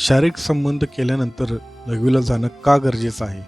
शारीरिक संबंध केल्यानंतर लघवीला जाणं का गरजेचं आहे?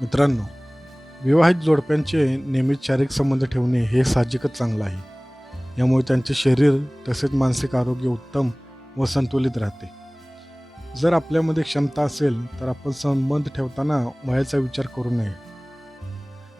मित्रांनो विवाहित जोडप्यांचे नियमित शारीरिक संबंध ठेवणे हे साहजिकच चांगलं आहे. यामुळे त्यांचे शरीर तसेच मानसिक आरोग्य उत्तम व संतुलित राहते. जर आपल्यामध्ये क्षमता असेल तर आपण संबंध ठेवताना वयाचा विचार करू नये.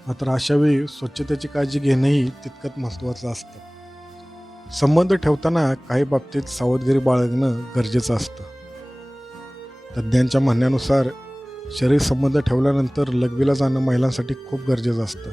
मात्र अशावेळी स्वच्छतेची काळजी घेणंही तितकंच महत्त्वाचं असतं. संबंध ठेवताना काही बाबतीत सावधगिरी बाळगणं गरजेचं असतं. तज्ज्ञांच्या म्हणण्यानुसार शरीर संबंध ठेवल्यानंतर लघवीला जाणं महिलांसाठी खूप गरजेचं असतं.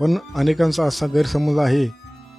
पण अनेकांचा असा गैरसमज आहे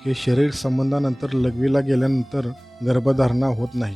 की शरीर संबंधानंतर लघवीला गेल्यानंतर गर्भधारणा होत नाही.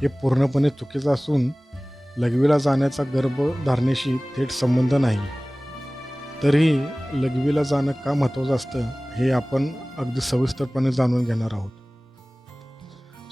हे पूर्णपणे चुकीचं असून लघवीला जाण्याचा गर्भधारणेशी थेट संबंध नाही. तरीही लघवीला जाणं का महत्त्वाचं असतं हे आपण अगदी सविस्तरपणे जाणून घेणार आहोत.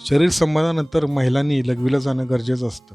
शरीर संबंधानंतर महिलांनी लघवीला जाणं गरजेचं असतं.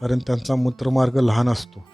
कारण त्यांचा मूत्रमार्ग लहान असतो.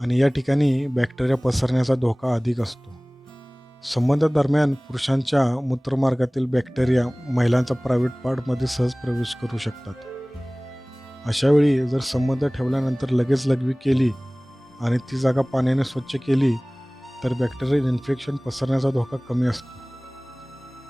आणि या ठिकाणी बॅक्टेरिया पसरण्याचा धोका अधिक असतो. संबंधादरम्यान पुरुषांच्या मूत्रमार्गातील बॅक्टेरिया महिलांचा प्रायव्हेट पार्टमध्ये सहज प्रवेश करू शकतात. अशावेळी जर संबंध ठेवल्यानंतर लगेच लघवी केली आणि ती जागा पाण्याने स्वच्छ केली तर बॅक्टेरियल इन्फेक्शन पसरण्याचा धोका कमी असतो.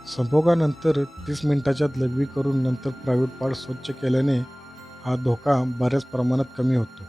संभोगानंतर तीस मिनिटाच्यात लघवी करून नंतर प्रायव्हेट पार्ट स्वच्छ केल्याने हा धोका बऱ्याच प्रमाणात कमी होतो.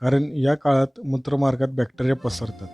कारण या काळात मूत्रमार्गात बॅक्टेरिया पसरतात.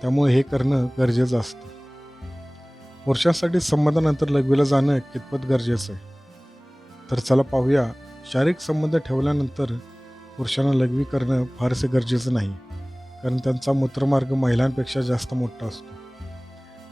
त्यामुळे हे करणं गरजेचं असतं. पुरुषांसाठी संबंधानंतर लघवीला जाणं कितपत गरजेचं आहे? तर चला पाहूया. शारीरिक संबंध ठेवल्यानंतर पुरुषांना लघवी करणं फारसे गरजेचं नाही. कारण त्यांचा मूत्रमार्ग महिलांपेक्षा जास्त मोठा असतो.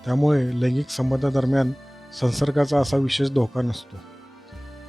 त्यामुळे लैंगिक संबंधादरम्यान संसर्गाचा असा विशेष धोका नसतो.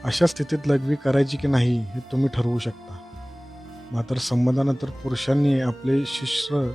अशा स्थितीत लघवी करायची की नाही हे तुम्ही ठरवू शकता. मात्र संबंधानंतर पुरुषांनी आपले शिश्र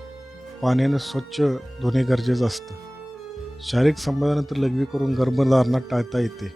पाण्याने स्वच्छ धुणे गरजेचं असतं. शारीरिक संबंधानंतर लघवी करून गर्भधारणा टाळता येते.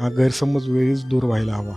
हा गैरसमज वेळीच दूर व्हायला हवा.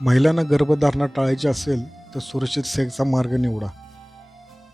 महिलांना गर्भधारणा टाळायची असेल तर सुरक्षित सेक्सचा मार्ग निवडा.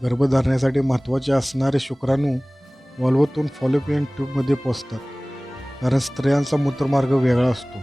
गर्भधारणेसाठी महत्त्वाचे असणारे शुक्राणू वॉल्वोतून फॉलोपियन ट्यूबमध्ये पोचतात. कारण स्त्रियांचा मूत्रमार्ग वेगळा असतो.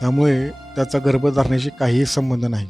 त्यामुळे त्याचा गर्भधारणेशी काहीही संबंध नाही.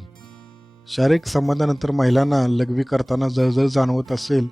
शारीरिक संबंधानंतर महिलांना लघवी करताना जळजळ जाणवत असेल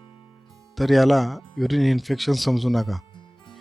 तर याला युरिन इन्फेक्शन समजू नका.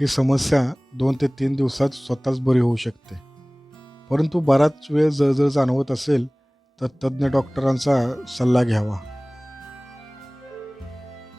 ही समस्या दोन ते तीन दिवसात स्वतःच बरी होऊ शकते. परंतु बराच वेळ जळजळ जाणवत असेल तर तज्ज्ञ डॉक्टरांचा सल्ला घ्यावा.